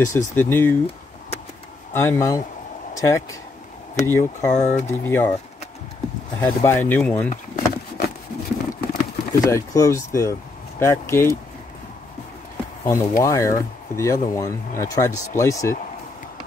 This is the new iMount Tech video car DVR. I had to buy a new one because I closed the back gate on the wire for the other one and I tried to splice it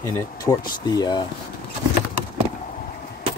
and it torched the uh,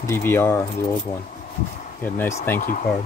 DVR, the old one. Got a nice thank you card.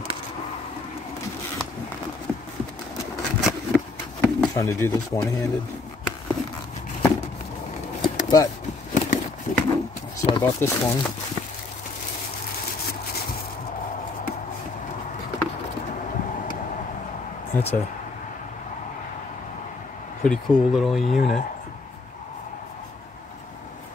trying to do this one-handed. But, so I bought this one. That's a pretty cool little unit.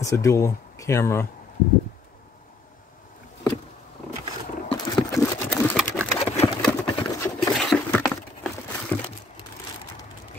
It's a dual camera.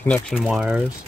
Connection wires.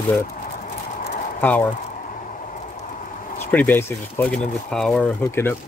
For the power. It's pretty basic, just plug it into the power, hook it up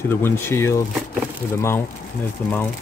to the windshield with the mount, and there's the mount.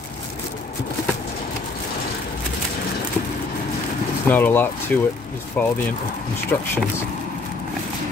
It's not a lot to it, just follow the instructions.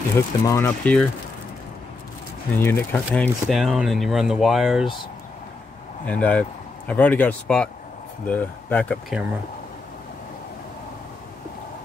You hook the mount up here, and the unit hangs down, and you run the wires. And I've, I've already got a spot for the backup camera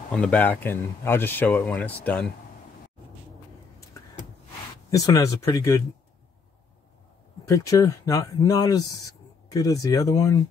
on the back and I'll just show it when it's done. This one has a pretty good picture. Not not as good as the other one,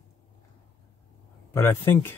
but I think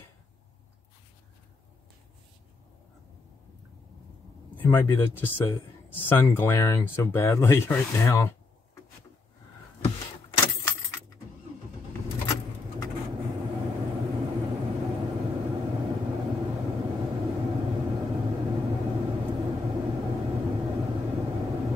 it might be the, just the sun glaring so badly right now.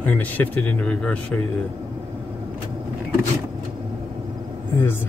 I'm to shift it into reverse, show you the is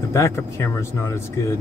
the backup camera is not as good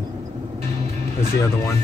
as the other one.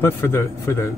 But for the for the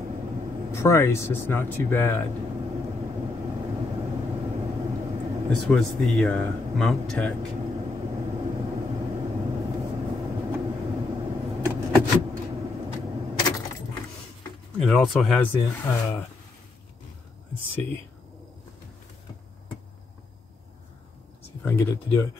price, it's not too bad. This was the uh, Mount Tech And it also has the, uh, let's see. Let's see if I can get it to do it.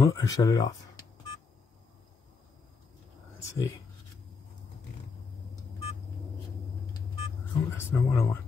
Oh, I shut it off. Let's see. Oh, that's not what I want.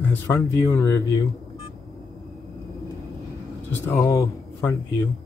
It has front view and rear view. Just all front view.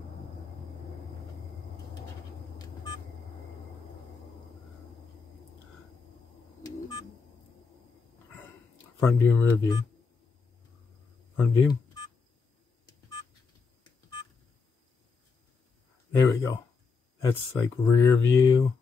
Front view and rear view. Front view. There we go. That's like rear view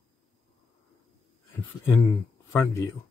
and in front view.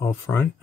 All front.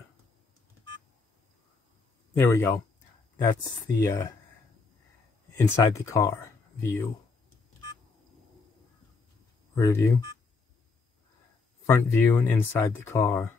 There we go. That's the uh, inside the car view. Rear view front view and inside the car.